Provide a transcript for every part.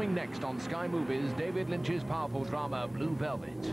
Coming next on Sky Movies, David Lynch's powerful drama, Blue Velvet.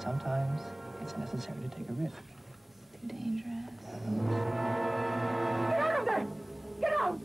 Sometimes it's necessary to take a risk. Too dangerous. Get out of there! Get out!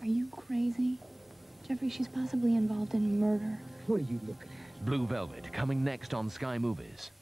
Are you crazy? Jeffrey, she's possibly involved in murder. What are you looking at? Blue Velvet, coming next on Sky Movies.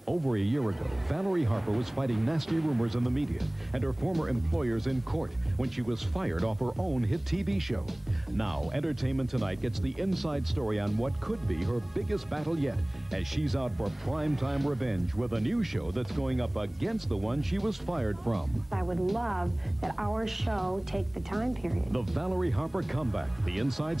Over a year ago, Valerie Harper was fighting nasty rumors in the media and her former employers in court when she was fired off her own hit TV show. Now, Entertainment Tonight gets the inside story on what could be her biggest battle yet as she's out for primetime revenge with a new show that's going up against the one she was fired from. I would love that our show take the time period. The Valerie Harper comeback. The inside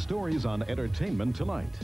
stories on Entertainment Tonight.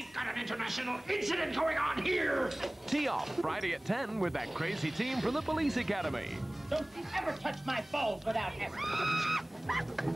We've got an international incident going on here! Tee off Friday at 10 with that crazy team from the Police Academy. Don't you ever touch my balls without asking.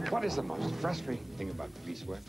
What is the most frustrating thing about police work?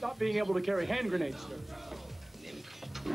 Not being able to carry hand grenades, sir.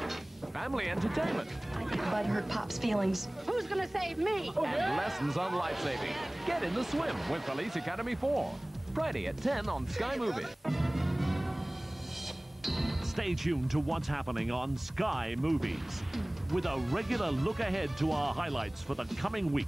Family entertainment. I think Bud hurt Pop's feelings. Who's gonna save me? Oh, And lessons on life saving. Get in the swim with Police Academy 4. Friday at 10 on Sky Movies. Stay tuned to what's happening on Sky Movies with a regular look ahead to our highlights for the coming week.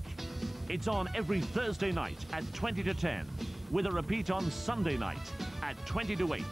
It's on every Thursday night at 20 to 10 with a repeat on Sunday night at 20 to 8.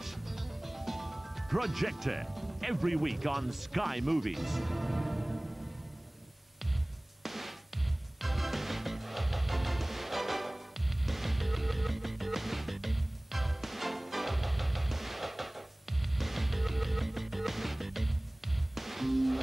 Projector every week on Sky Movies.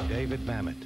David Mamet.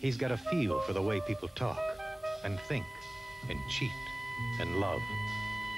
He's got a feel for the way people talk and think and cheat and love.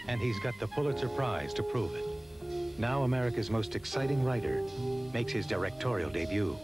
And he's got the Pulitzer Prize to prove it. Now America's most exciting writer makes his directorial debut.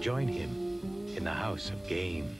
Join him in the House of Games.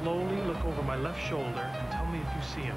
Slowly look over my left shoulder and tell me if you see him.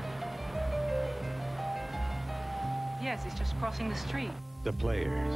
Yes, he's just crossing the street. The Players.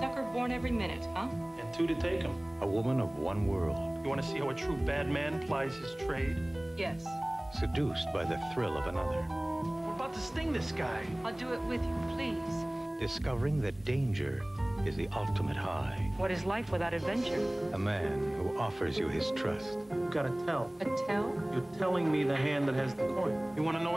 A sucker born every minute, huh? And two to take him. A woman of one world. You want to see how a true bad man plies his trade? Yes. Seduced by the thrill of another. We're about to sting this guy. I'll do it with you, please. Discovering that danger is the ultimate high. What is life without adventure? A man who offers you his trust. You gotta tell. A tell? You're telling me the hand that has the coin. You want to know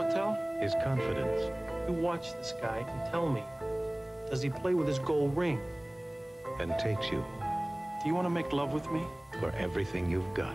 a tell? His confidence. You watch this guy and tell me. Does he play with his gold ring? And takes you Do you want to make love with me? for everything you've got.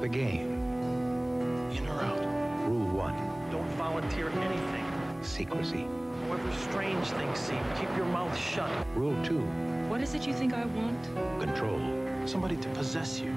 The game. In or out? Rule one. Don't volunteer anything. Secrecy. However strange things seem, keep your mouth shut. Rule two. What is it you think I want? Control. Somebody to possess you,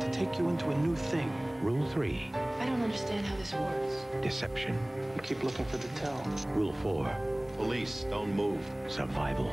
to take you into a new thing. Rule three. I don't understand how this works. Deception. You keep looking for the tell. Rule four. Police, don't move. Survival.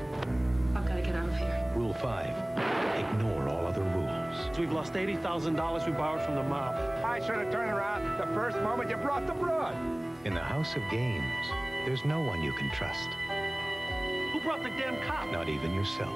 I've got to get out of here. Rule five. Ignore all other rules. So we've lost $80,000 we borrowed from the mob. I should have turned around the first moment you brought the broad. In the House of Games, there's no one you can trust. Who brought the damn cop? Not even yourself.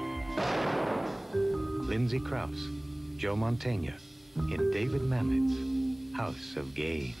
Lindsay Crouse, Joe Mantegna, in David Mamet's House of Games.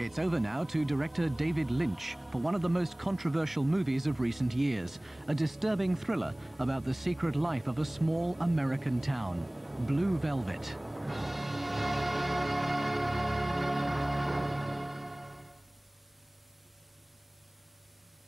It's over now to director David Lynch for one of the most controversial movies of recent years, a disturbing thriller about the secret life of a small American town, Blue Velvet.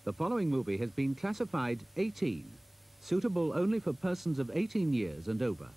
The following movie has been classified 18, suitable only for persons of 18 years and over.